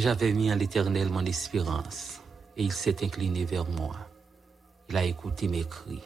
J'avais mis en l'Éternel mon espérance, et il s'est incliné vers moi. Il a écouté mes cris.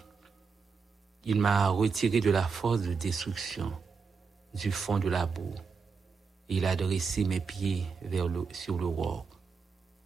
Il m'a retiré de la force de destruction, du fond de la boue. Il a dressé mes pieds vers le, sur le roc.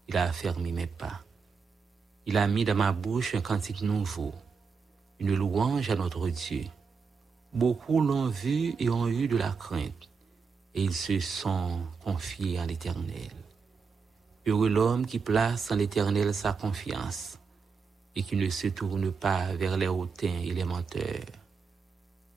Il a affermi mes pas. Il a mis dans ma bouche un cantique nouveau, une louange à notre Dieu. Beaucoup l'ont vu et ont eu de la crainte, et ils se sont confiés à l'Éternel. Heureux l'homme qui place en l'Éternel sa confiance et qui ne se tourne pas vers les hautains et les menteurs.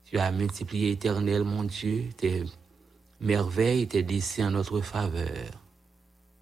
Tu as multiplié, Éternel, mon Dieu, tes merveilles, tes décès en notre faveur.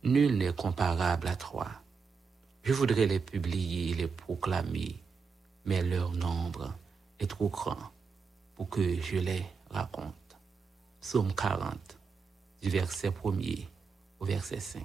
Nul n'est comparable à toi. Je voudrais les publier et les proclamer, mais leur nombre est trop grand pour que je les raconte. Psaume 40, du verset 1er au verset 5.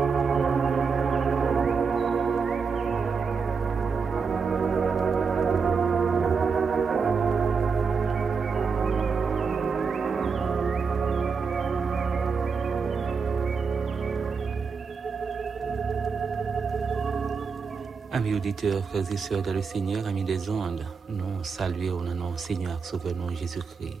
Amis auditeurs, frères et sœurs dans le Seigneur, amis des ondes, nous saluons au nom Seigneur Sauveur, nom Jésus-Christ.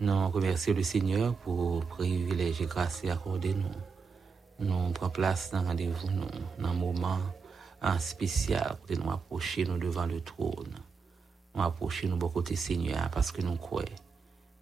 Nous remercions le Seigneur pour le privilège et grâce accordé nous. Nous prenons place dans le rendez-vous, nous, dans un moment un spécial pour nous approcher nous devant le trône. Nous approcher nous beaucoup côté Seigneur parce que nous croyons.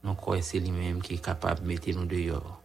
Nous croyons que c'est lui-même qui est capable de mettre nous dehors.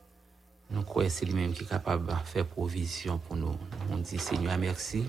Nous croyons que c'est lui-même qui est capable de faire provision pour nous. On dit Seigneur merci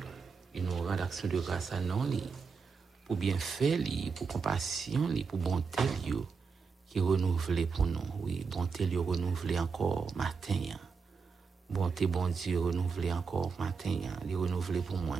et nous rendons action de grâce à nous pour bien faire, pour compassion, pour bonté qui est renouvelée pour nous. Oui, bonté lui renouvelée encore matin. Bonté, bon Dieu, renouvelée encore matin. Il renouvelée pour moi.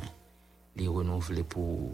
Il renouvelée pour.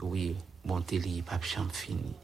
Oui, bonté, lui, pas fini.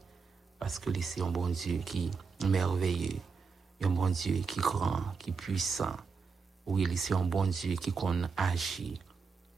Parce que c'est un bon Dieu qui est merveilleux. Un bon Dieu qui est grand, qui est puissant. Oui, c'est un bon Dieu qui agit.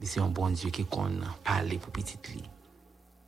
C'est un bon Dieu qui qu'on parle pour petit lui.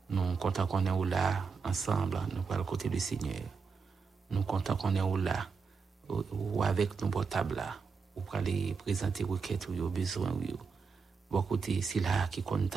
Nous comptons qu'on est là ensemble, nous parlons côté du Seigneur. Nous comptons qu'on est là, ou avec nos portables là, ou pour aller présenter requêtes ou besoin ou Bon côté, c'est là qui compte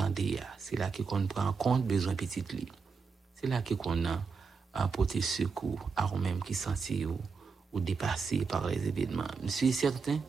c'est là qui compte prend en compte besoin petit lit. C'est là qui compte apporter secours à eux-mêmes qui sentent ou, ou dépassés par les événements. Je suis certain,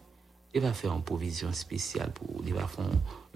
il va faire une provision spéciale pour, il va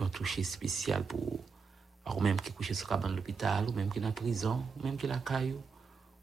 un toucher spécial pour, ou même qui couche sur cabane l'hôpital, ou même qui est en prison, ou même qui est la caillou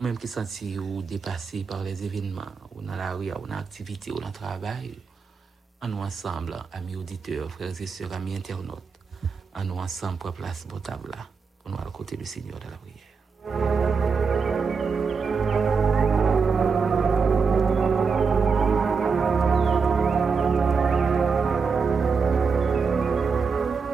même qui sont ou dépassés par les événements, ou dans la rue, ou dans l'activité, ou dans le travail, en nous ensemble, amis auditeurs, frères et sœurs, amis internautes, en nous ensemble pour place potable là, pour nous à côté du Seigneur de la prière.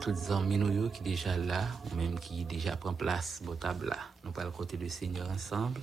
Toutes les amis qui déjà là, ou même qui déjà prend place, table là. Nous parlons côté du Seigneur ensemble.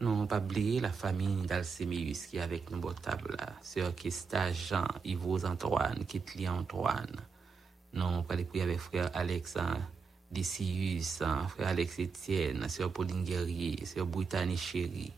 Nous pas oublier la famille d'Alcéméus qui est avec nous table là. Sœur Kista Jean, Yves Antoine, Kitli Antoine. Nous pas prier avec frère Alexandre. Décius, frère Alex Etienne, sœur Pauline Guerrier, sœur Brittany Chéri.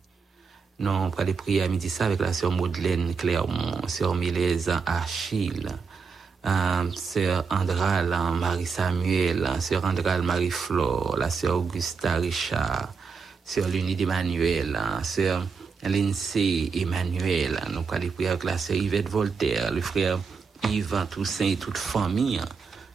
Nous allons prier à midi ça avec la sœur Madeleine Clermont, sœur Mélèse Achille, euh, sœur Andral, Marie Samuel, sœur Andral Marie Flore, la sœur Augusta Richard, sœur Lunide Emmanuel, sœur Lindsay Emmanuel, nous allons prier avec la sœur Yvette Voltaire, le frère Yvan Toussaint et toute famille.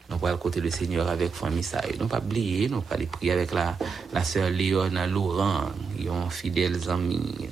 Nous allons côté le Seigneur avec famille ça. Nous pas oublier, nous allons prier avec la, la sœur Léona Laurent, ils ont fidèles amis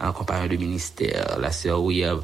en compagnie de ministère, la sœur Ouya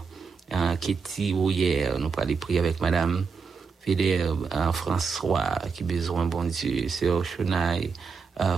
Kitty Ouyer, nous allons prier avec madame Fidèle François, qui besoin, bon Dieu, sœur Chenaille,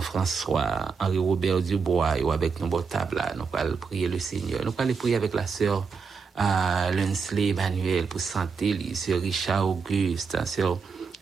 François, Henri-Robert Dubois, ou avec nos table là, nous allons prier le Seigneur. Nous allons prier avec la sœur uh, Lensley Emmanuel pour santé, sœur Richard Auguste, sœur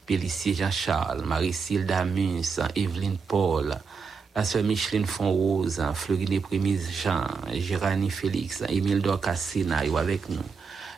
Pélissier Jean-Charles, Marie-Cille Damus, Evelyne Paul, la sœur Micheline Fonrose, Florine Prémise Jean, Géranie Félix, Émile Dorcassina, ou avec nous.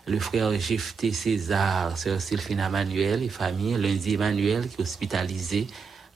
Le frère Jefté César, sœur Sylphine Emmanuel et famille, lundi Emmanuel qui est hospitalisé.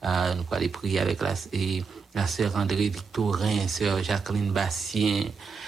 Euh, nous allons prier avec la, sœur André Victorin, sœur Jacqueline Bastien,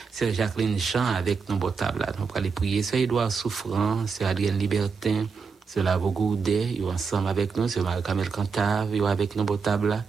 sœur Jacqueline Jean avec nos botables. Nous allons prier. Sœur Edouard Souffrant, sœur Adrienne Libertin, sœur Lavo Goudet, ils ensemble avec nous, sœur Marie-Camille Cantave, ils avec nos botables.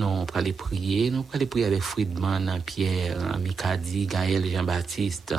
Nous allons prier. Nous allons prier avec Friedman, Pierre, Mikadi, Gaël, Jean-Baptiste.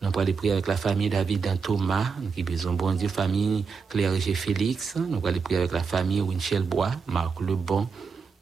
Nous allons prier avec la famille David Thomas, qui besoin bon Dieu, famille Claire G. Félix. Nous allons prier avec la famille Winchell Bois, Marc Lebon.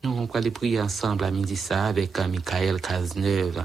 Nous allons prier ensemble à midi ça avec Michael Cazeneuve,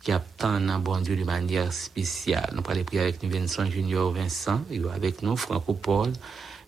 qui attend bon Dieu de manière spéciale. Nous allons prier avec Vincent Junior Vincent, avec nous Franco Paul.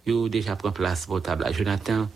Il déjà pris place pour table. Jonathan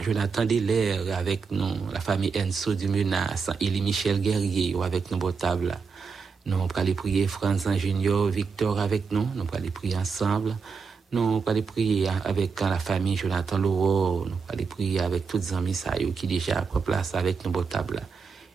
Jonathan Delaire avec nous, la famille Enso du Menace, Elie Michel Guerrier avec nous pour table. Nous allons aller prier Franz Junior, Victor avec nous, nous allons aller prier ensemble. Nous allons aller prier avec la famille Jonathan Lauro, nous allons aller prier avec tous les amis qui déjà pris place avec nous pour table.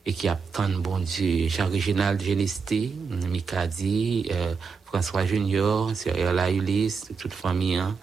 Et qui attendent, bon Dieu, Jean-Réginald Genesté, Mikadi, euh, François Junior, Cyril Ulysse, toute famille, hein.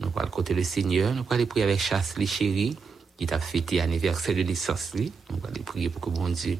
Nous allons côté le Seigneur, nous allons prier avec Chasse chéri qui t'a fêté l'anniversaire de naissance. Nous allons prier pour que bon Dieu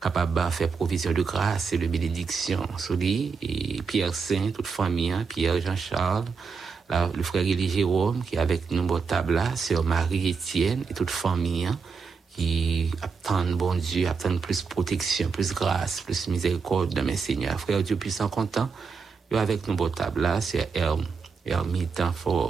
capable de faire provision de grâce et de bénédiction sur lui. Et Pierre Saint, toute famille, hein, Pierre Jean-Charles, le frère Élie Jérôme qui est avec nous au table sœur Marie Étienne et toute famille hein, qui attendent bon Dieu, attendent plus protection, plus grâce, plus miséricorde de mes seigneurs. Frère Dieu puissant content, est avec nous au table là, c'est Hermite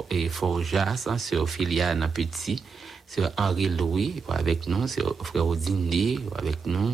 et Forjas, hein, c'est Philiane Petit, c'est Henri Louis avec nous, c'est frère Odine avec nous.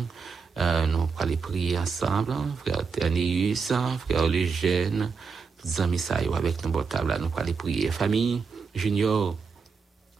Euh, nous allons prier ensemble, hein, frère Ternius, hein, frère Lejeune, tous amis ça avec nous table nous allons prier. Famille Junior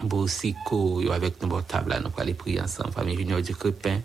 Boussico, avec nous table nous allons prier ensemble. Famille Junior du Crépin,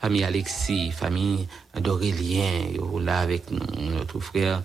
famille Alexis, famille d'Aurélien, là avec nous, notre frère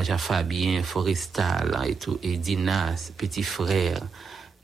Jean-Fabien Forestal et tout, et Dinas, petit frère.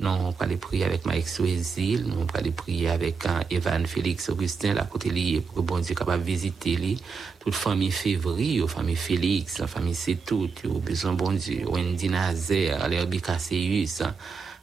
Nous allons aller prier avec Mike Souezil, nous allons aller prier avec uh, Evan Félix Augustin, la côté lié, pour que bon Dieu capable visiter lui. Toute famille février, famille Félix, la famille C'est tout, au besoin bon Dieu, Wendy Nazaire, l'Herbie Casseus,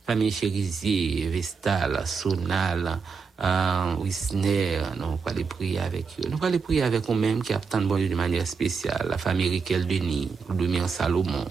famille Cherizier, Vestal, Sonal, uh, Wisner, nous allons prier avec eux. Nous allons prier avec eux-mêmes qui attendent bon Dieu de manière spéciale, la famille Riquel Denis, Louis Salomon,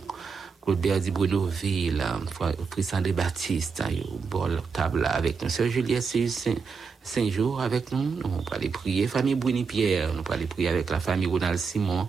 Claude Di Brunoville, Christian de Baptiste, bon table avec nous. Sœur Juliette, Saint-Jour avec nous. Nous allons prier. Famille Bruni-Pierre, nous allons prier avec la famille Ronald Simon.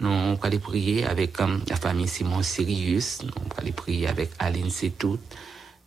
Nous allons prier avec um, la famille Simon Sirius. Nous allons prier avec Aline Setout.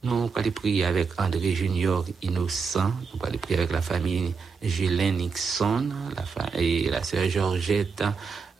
Nous allons prier avec André Junior Innocent. Nous allons prier avec la famille Gélin Nixon la et la sœur Georgette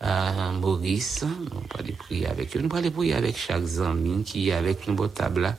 euh, Maurice, nous allons prier avec eux. Nous allons prier avec chaque ami qui est avec nous table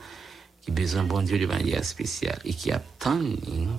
qui besoin bon Dieu de manière spéciale et qui attend,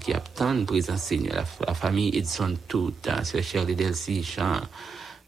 qui attend de présence Seigneur. La, la, famille Edson toute, hein, Sœur Shirley Delcy Jean,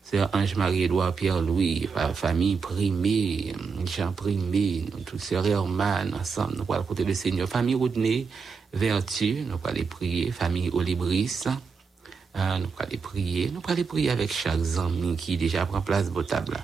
Sœur Ange-Marie-Édouard Pierre-Louis, famille Primé, Jean Primé, toutes Sœurs Herman, ensemble, nous allons côté le Seigneur. Famille Rodney, Vertu, nous allons prier. Famille Olibris, euh, nous allons prier. Nous allons prier avec chaque ami qui déjà prend place au table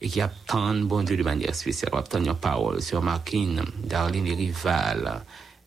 et qui attend bon Dieu de manière spéciale. Attend une parole sur Marquine, Darlene et Rival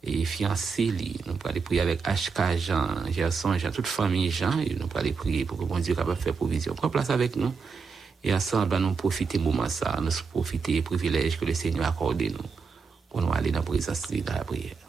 et fiancé. Nous allons prier avec HK Jean, Gerson Jean, toute famille Jean et nous allons prier pour que bon Dieu capable faire provision. Prends place avec nous et ensemble nous profiter moment ça, nous profiter des privilèges que le Seigneur a accordé nous pour nous aller dans la présence de la prière.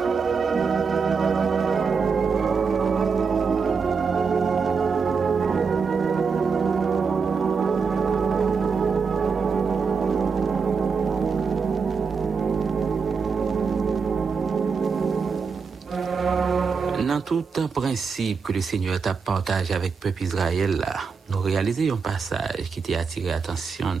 Tout un principe que le Seigneur t'a partagé avec le peuple Israël, là, nous réalisons un passage qui t'a attiré l'attention.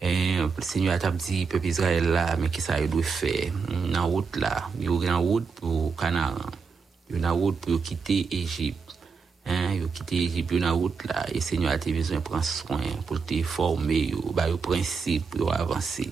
Le Seigneur t'a dit, le peuple Israël, là, mais qui ça doit faire? Dans route, là, il y a une route pour Canaan. Il y a une route pour quitter l'Égypte. Hein, il quitter l'Égypte, il y a une route, là, et le Seigneur a besoin de prendre soin pour te former, bah, le principe pour avancer.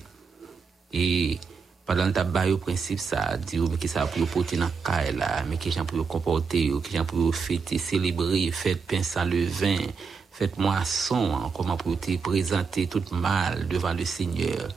Et pendant ta bail au principe ça dit mais qui ça pour porter dans caille là? Mais qui gens pour comporter qui gens pour fêter célébrer fête pain sans levain fête moisson hein, comment pour te présenter tout mal devant le Seigneur.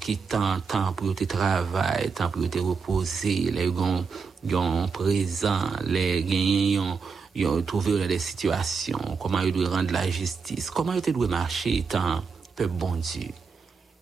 Qui tant temps pour te travailler temps pour te reposer les gens ont présent les ils ont trouvé des situations comment ils doivent rendre la justice comment ils doivent marcher tant peuple bon Dieu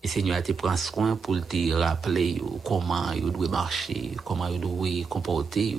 le Seigneur te prend soin pour te rappeler comment il doit marcher, comment il doit comporter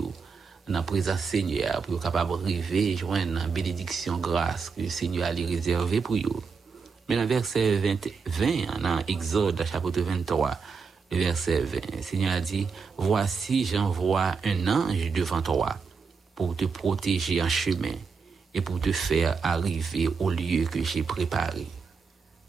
dans la présence Seigneur pour être capable d'arriver joindre une bénédiction grâce que le Seigneur a réservé pour eux. Mais dans verset 20, 20 dans Exode chapitre 23, le verset 20, le Seigneur a dit, Voici j'envoie un ange devant toi pour te protéger en chemin et pour te faire arriver au lieu que j'ai préparé.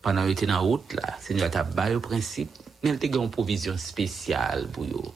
Pendant que dans la route, là, Seigneur t'a donné le principe, mais il t'a une provision spéciale pour eux.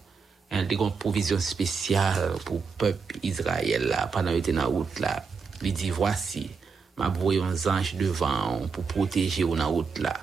Il a une provision spéciale pour le peuple Israël là, pendant que dans la route. Là. Il dit, voici, m'a envoyé un ange devant pour protéger dans la route là,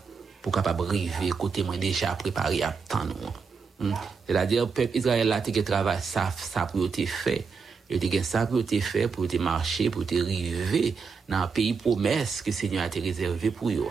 pour capable arriver côté moi déjà préparé à temps. Hmm. C'est-à-dire, le peuple Israël là, tu travail ça, ça pour te fait. Il te ça pour te faire, pour te marcher, pour te arriver dans le pays promesse que le Seigneur a réservé pour eux.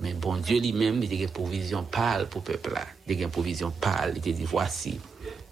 Mais bon Dieu lui-même, il a une provision pâle pour le peuple. Il a une provision pâle. Il te dit, voici,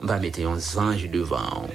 on va mettre un ange devant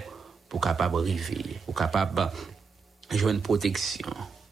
pour capable arriver, pour capable jouer une protection.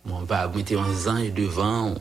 On va mettre un ange devant,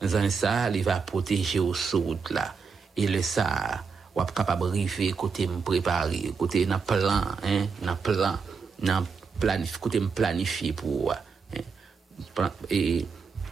un ange ça, il va protéger au route là. Et le ça, on va capable arriver côté me préparer, côté dans plan, hein, dans plan, dans planif, côté me planifier pour hein, et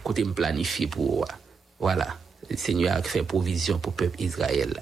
côté me planifier pour voilà. Le Seigneur a fait provision pour le peuple Israël.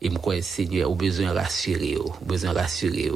Et moi, le Seigneur a besoin de rassurer, a besoin de rassurer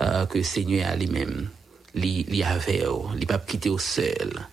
euh, que le Seigneur lui-même, il avait, il pas quitter au seul.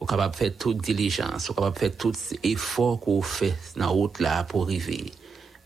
Vous capable de faire toute diligence, vous capable de faire tout effort qu'on fait dans route là pour arriver.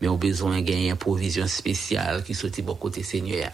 Mais on besoin de gagner une provision spéciale qui sortit de côté Seigneur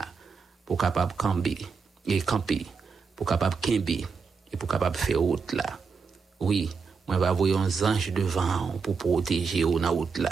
pour capable camper et camper, pour capable camper et pour capable faire route là. Oui, moi je vais envoyer un ange devant pour protéger au la. Route là.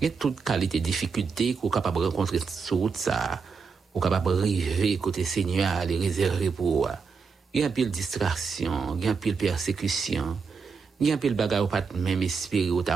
Il y a toute qualité de difficulté qu'on est capable de rencontrer sur route ça, qu'on est capable de arriver côté Seigneur, les réserver pour il y a. Un peu de distraction, il y a un peu de persécution, il y a un peu de bagarre pas même espérer ou il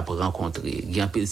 y a un peu de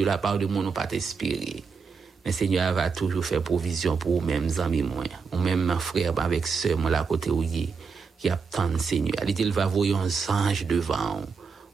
ou la part de mon, pas t'espérer. Mais Seigneur va toujours faire provision pour vous-même, amis, moi, ou même mon frère avec sœur, moi, là, côté où il qui attend le Seigneur. Il va voir un ange devant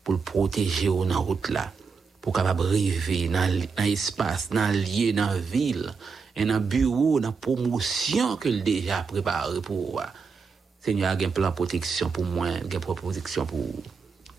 pour le protéger dans la route là, pour capable arriver dans l'espace, dans lieu, dans la ville dans le bureau, dans la promotion qu'il déjà préparé pour moi. Seigneur a un plan de protection pour moi, un plan de protection pour vous.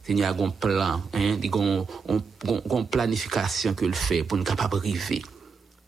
Seigneur a un plan, hein, une planification qu'il fait pour nous capable arriver.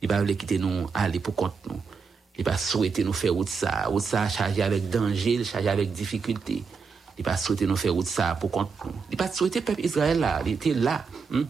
Il va quitter nous, aller pour compte nous. Il va souhaiter nous faire route ça, route ça chargé avec danger, chargé avec difficulté. Il va souhaiter nous faire route ça pour compte nous. Il va souhaiter le peuple Israël là, il était là. Hein?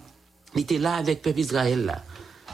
Il était là avec le peuple Israël là.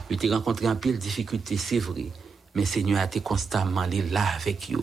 Il était rencontré en pile difficulté, c'est vrai. Mais Seigneur a été constamment là avec eux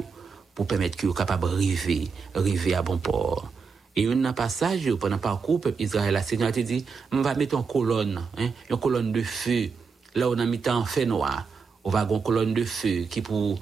pour permettre qu'ils soient capables de arriver, arriver à bon port. Et un passage, pendant le parcours, le peuple Israël, le Seigneur a dit, on va mettre une colonne, hein, une colonne de feu. Là, on a mis en feu noir. On va avoir une colonne de feu qui pour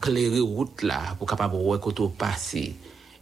clairer la route là, pour capable voir passer.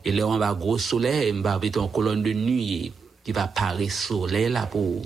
Et là, on va avoir gros soleil, on va mettre une colonne de nuit qui va paraître soleil là pour,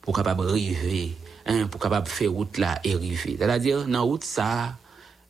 pour capable arriver, hein, pour capable faire route là et arriver. C'est-à-dire, dans la route ça,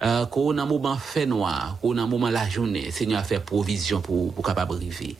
euh, quand on a un moment fait noir, quand on a un moment la journée, Seigneur a fait provision pour, pour capable arriver.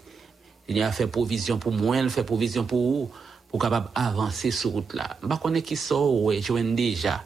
Seigneur a fait provision pour moi, il fait provision pour vous, pour capable avancer sur route là. Je ne sais qui sort, je déjà.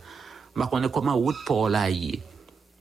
Je ne sais comment route pour là y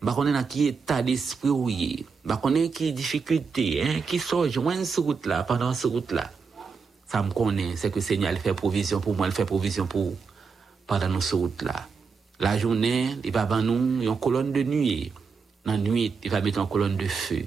Je ne sais dans quel état d'esprit où y Je ne sais qui difficulté, hein, qui sort joindre sur route là, pendant cette route. Ça me connaît, c'est que Seigneur fait provision pour moi, il fait provision pour vous, pendant nos route. La journée, il va nous une colonne de nuit. Dans la nuit, il va mettre une colonne de feu.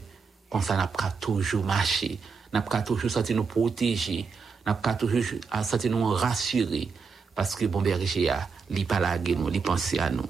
Comme ça, n'a pas toujours marcher. N'a pas toujours sentir nous protéger. N'a pas toujours sentir nous rassurer. Parce que bon berger a, li laguer nous, li penser à nous.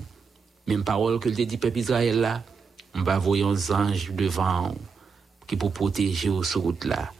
Même parole que le dit peuple Israël là, on va voir un ange devant qui pour protéger au route là.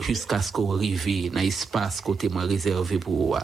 Jusqu'à ce qu'on arrive dans l'espace côté moi réservé pour vous.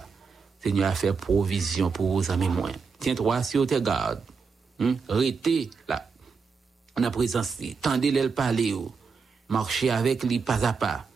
Seigneur a fait provision pour vos amis moins tiens-toi sur tes gardes. Hum? Restez là, en la présence, tendez-le parler, marchez avec lui pas à pas.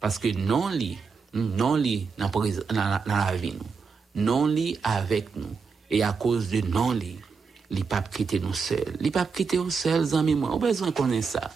Parce que non lui, non lui dans la vie. Non lui avec nous. Et à cause de non lui, il pas quitter nous seuls. Il pas quitter nous seuls, amis, moi. On a besoin connaître ça?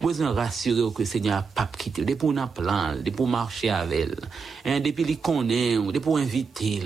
On a besoin rassurer que le Seigneur n'a pas quitté. Depuis pour nous plan, depuis pour marcher avec elle. Et depuis qu'il connaît, depuis pour inviter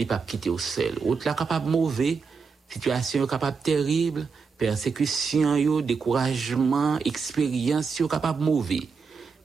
il pas quitter au seul. Autre là capable mauvais, Situation capable terrible, persécution, yo, découragement, expérience, yo capable mauvais.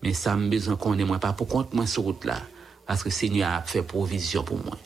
Mais ça me besoin qu'on ait moi pas pour compte moi sur route là. Parce que le Seigneur a fait provision pour moi.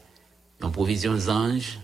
Une provision ange,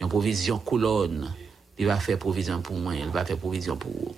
une provision colonne. Il va faire provision pour moi, il va faire provision pour vous.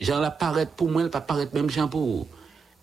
Jean la paraître pour moi, il pas paraître même Jean pour vous.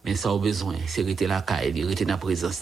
Mais ça a besoin, c'est rester la caille, rester dans la présence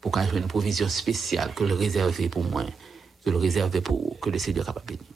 pour qu'il y ait une provision spéciale que le réserver pour moi, que le réserver pour vous, que le Seigneur capable bénir.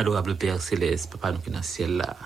Adorable Père Céleste, Papa nous qui dans le ciel là,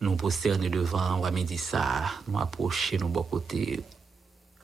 nous prosterner devant, on midi ça, nous approcher nos bons côtés.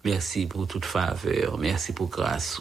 Merci pour toute faveur, merci pour grâce,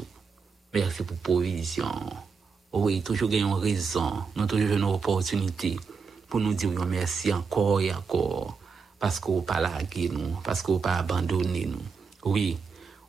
merci pour provision. Oui, toujours une raison, nous toujours une opportunité pour nous dire merci encore et encore, parce qu'on pas lagué nous, parce qu'on pas abandonné nous. Oui,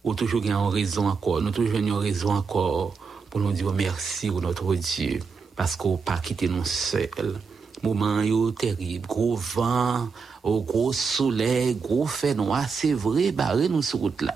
ou toujours une raison encore, nous toujours une raison encore pour nous dire merci au notre Dieu parce qu'on pas quitté nous seuls. Moment yo terrible, gros vent, au gros soleil, gros fait noir, c'est vrai, barré nous sur route là.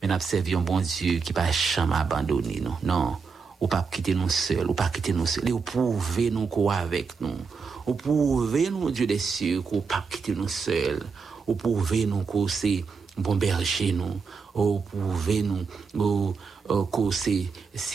Mais nous observons bon Dieu qui pas jamais abandonné nous. Non, ou pas quitter nous seuls, ou pas quitter nous seuls. Ou pouvez nous quoi avec nous. Ou pouvez nous Dieu des cieux, ou pas quitter nous seuls. Ou pouvez nous c'est bon berger nous. Ou pouvez nous, ou que si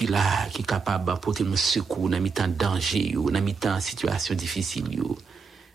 là qui est capable d'apporter nous secours dans mi-temps danger yo, dans mi-temps situation difficile.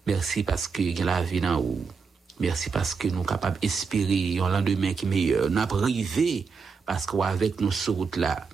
Merci parce que y a la vie dans ou. Merci parce que nous capables d'espérer un lendemain qui est meilleur. Nous privé parce qu'avec nous sur route là.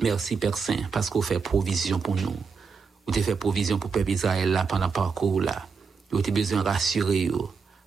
Merci Père Saint parce qu'on fait provision pour nous. Vous avez fait provision pour peuple Israël là pendant le parcours là. Vous avez besoin de rassurer.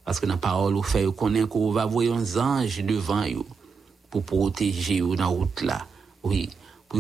Parce que dans la parole, vous fait connaître qu'on va voir un ange devant yo pour protéger dans la route là. Oui,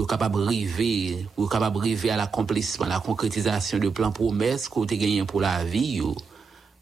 capable de rêver, pour être capable de rêver à l'accomplissement, la concrétisation de plan que vous avez gagné pour la vie, vous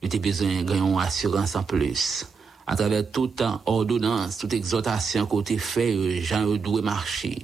avez besoin de gagner une assurance en plus. À travers toute ordonnance, toute exhortation que vous avez fait, gens doivent marcher.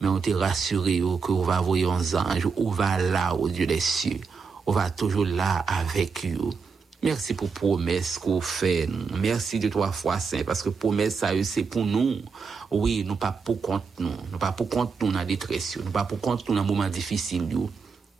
Mais on t'est rassuré que vous va voir un ange, ou va là au Dieu des cieux. On va toujours là avec vous. Merci pour promesse qu'on fait. Merci de trois fois saint parce que promesse c'est pour nous. Oui, nous pas pour compte nous, nous pas pour compte nous dans détresse, nous pas pour compte nous dans moment difficile.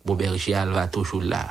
Bon berger elle va toujours là.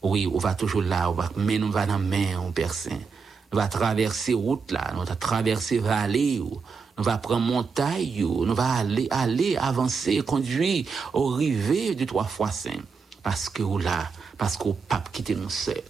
Oui, on va toujours là, on va mais nous va dans main on. Nous va traverser route là, nous va traverser vallée nous va prendre montagne, nous va aller aller avancer, conduire au rivet de trois fois saint parce que là, parce qu'on pas quitter nous seul.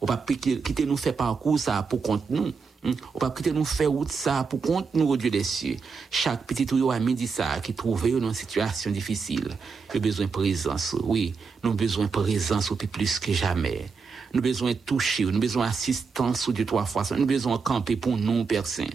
On va quitter nous faire parcours ça pour compte nous. On va quitter nous faire route ça pour compte nous au Dieu des cieux. Chaque petit tuyau à midi ça qui trouve dans une situation difficile. Il a besoin de présence. Oui, nous besoin de présence plus que jamais. Nous besoin de toucher, nous besoin d'assistance au Dieu trois fois. Nous besoin de camper pour nous, personne.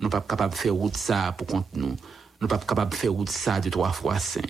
Nous pas capables de faire route ça pour compte nous. Nous pas capables de faire route ça de trois fois saint.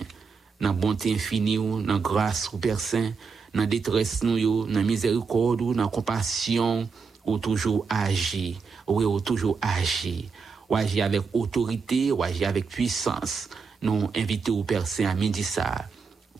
Dans bonté infinie, dans grâce ou personne dans la détresse, nous, miséricorde, la compassion, ou toujours agir. Oui, ou toujours agir. Ou agir avec autorité, ou agir avec puissance. Nous invitons aux personnes à midi ça,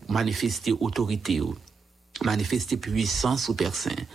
manifester autorité, manifester puissance aux personnes.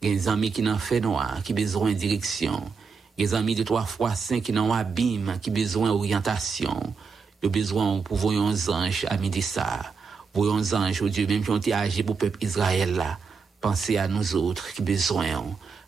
Il y a des amis qui n'ont fait noir, qui ont besoin de direction. Il y a des amis de trois fois cinq qui n'ont abîme, qui ont besoin d'orientation. Pour voyons anges, oh Dieu, même qui ont agi pour le peuple Israël là. Pensez à nous autres qui besoin.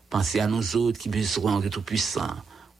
Pensez à nous autres qui besoin de Tout-Puissant.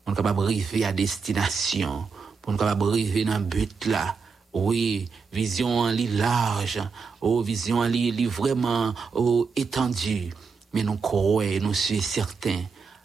On est capable d'arriver à destination. Pour nous capable d'arriver dans le but là. Oui, vision en lit large. Oh, vision en lit vraiment oh, étendue. Mais nous croyons, nous sommes certains,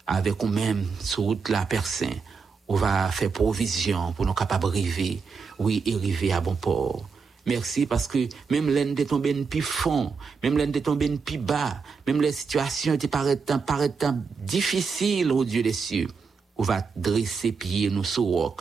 avec nous-mêmes, sur route la personne, on va faire provision pour nous capables d'arriver, oui, arriver à bon port. Merci parce que même l'un de tombé plus fond, même l'un de tombé plus bas, même les situations qui paraissent paraissent difficiles au Dieu des cieux, on va dresser pieds nous sur roc,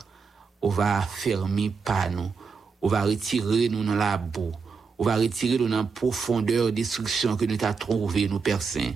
on va fermer pas nous, on va retirer nous dans la boue, on va retirer nous dans la profondeur de destruction que nous avons trouvé nous personnes.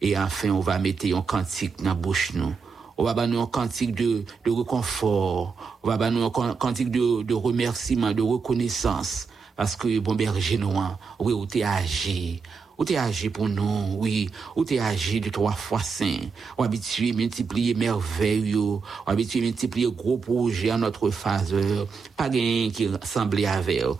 Et enfin, on va mettre un cantique dans la bouche nous. On va donner un cantique de, de réconfort. On va donner un cantique de, de remerciement, de reconnaissance. Parce que, bon berger noir, oui, où t'es agi. Ou te aji pou nou, oui, ou te aji de 3 fwa 5, ou abitue multipliye merveyo, ou abitue multipliye gro proje an notre fazeur, pa gen ki semblé aveyo,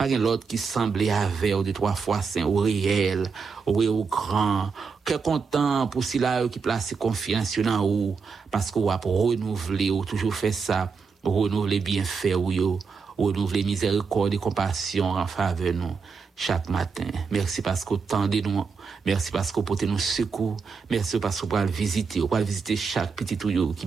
pa gen lot ki semblé aveyo de 3 fwa 5, ou reyel, ou e ou gran, ke kontan pou si la yo ki plase konfiansyon an ou, paske ou ap renouvle ou toujou fe sa, renouvle bienfe ou yo, renouvle mizerikor de kompasyon an fave nou. Chaque matin. Merci parce que tendez nous. Merci parce que portez nous secours. Merci parce que vous pouvez visiter. Vous pouvez visiter chaque petit tuyau qui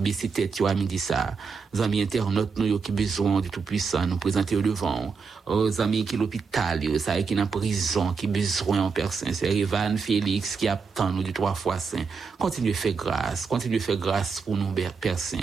baisse tête à midi ça. Les amis internautes nous qui besoin du Tout-Puissant, nous présenter au devant. Aux amis qui l'hôpital, ça qui en prison, qui besoin en personne. C'est Ivan Félix qui attend nous du trois fois saint. Continuez à faire grâce. Continuez à faire grâce pour nous, personnes.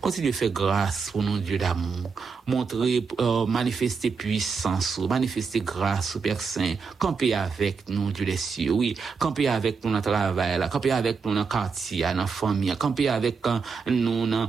Continuez à faire grâce pour nous, Dieu d'amour. Montrer, euh, manifester puissance, manifester grâce aux personnes. Camper avec nous, Dieu des cieux. Oui, camper avec nous dans travail, camper avec nous dans quartier, dans famille, camper avec nous dans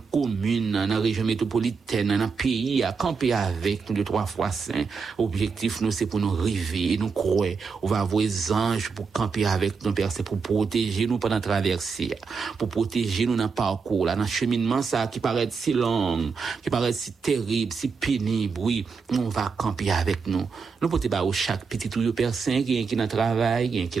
commune, dans la région métropolitaine, dans pays, camper avec nous de trois fois saint. Objectif, nous, c'est pour nous rêver nous croire. On va avoir les anges pour camper avec nous, personnes, pour protéger nous pendant la traversée, pour protéger nous dans parcours, là, dans cheminement, ça, qui paraît si long, qui paraît si terrible, si pénible, oui, on va camper avec nous. Nous, pour te chaque petit personne qui est dans travail, qui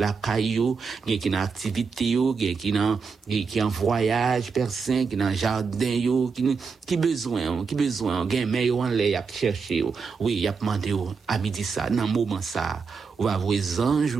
la caillou, qui est dans activité, qui est dans, qui voyage, personne, qui dans jardin, yo, qui, qui besoin, qui besoin, qui mais en l'air, a cherché, oui, y a demandé à midi ça, dans moment ça, on va anges,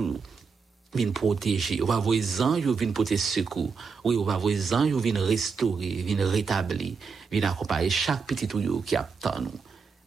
protéger, on va anges, porter secours, oui, on va restaurer, rétablir, accompagner chaque petit tuyau qui.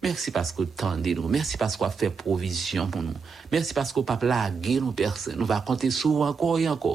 Mersi pasko tande nou, mersi pasko a fe provisyon pou nou, mersi pasko pa plage nou persen, nou va konte sou anko e anko.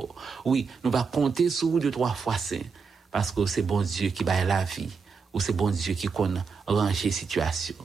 Oui, nou va konte sou de 3 fwa sen, pasko se bon Diyo ki baye la vi, ou se bon Diyo ki kon range situasyon.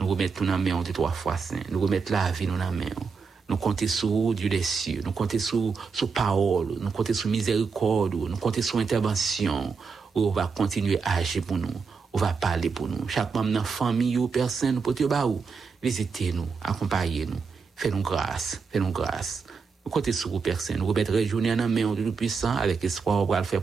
Nou remet pou nan men ou de 3 fwa sen, nou remet la vi nou nan men ou. Nou konte sou Diyo desye, nou konte sou, sou paolo, nou konte sou mizerikodo, nou konte sou intervensyon, ou va kontinue aje pou nou. Nous on va parler pour nous. Chaque membre de la famille ou personne, pour te baou, visitez-nous, accompagnez-nous, faites-nous grâce, faites-nous grâce. Nous comptons sur vous, personne. Nous remettre journée en main de puissant avec espoir, on va faire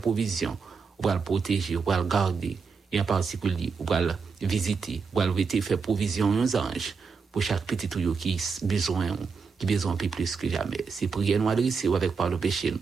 provision, on va le protéger, on va le garder, et en particulier, on va le visiter, on va le faire provision aux anges pour chaque petit tuyau qui a besoin, qui besoin plus que jamais. C'est prière nous adresser avec par le péché nous.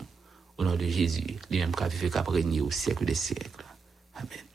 Au nom de Jésus, lui-même qui a vécu, qui a régné au siècle des siècles. Amen.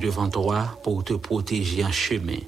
Devant toi pour te protéger en chemin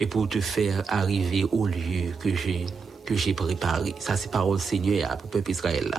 et pour te faire arriver au lieu que j'ai que j'ai préparé. Ça, c'est parole Seigneur pour le peuple Israël.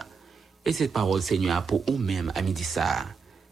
Et cette parole Seigneur pour nous-mêmes à midi ça,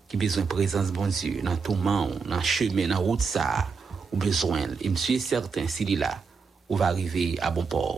qui besoin de présence bon Dieu dans tout monde, dans le chemin, dans la route ça, ou besoin. Et je suis certain, s'il est là, on va arriver à bon port.